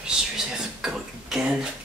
seriously have to go again?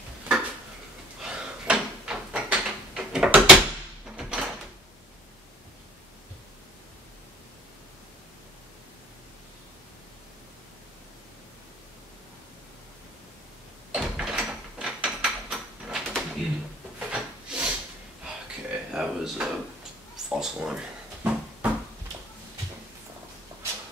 Okay, that was a false alarm.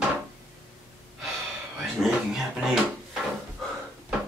Why isn't anything happening? I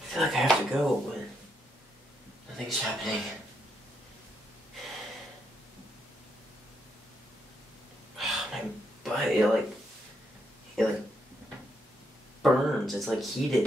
feel like I have to go, but nothing's happening. My butt, it like, it like burns. It's like heated.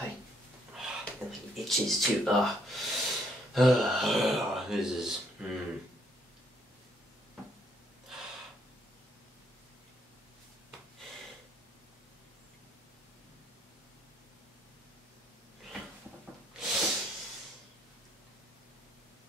Like, it like itches too. Ugh. This is. Mm.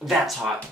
That's hot.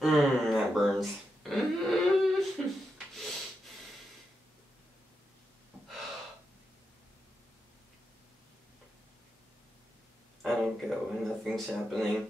Mmm, that burns. Mm. I don't go and nothing's happening.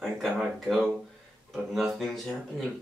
I gotta go, but nothing's happening.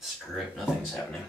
Screw it, nothing's happening.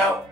No.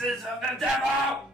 Is of the devil!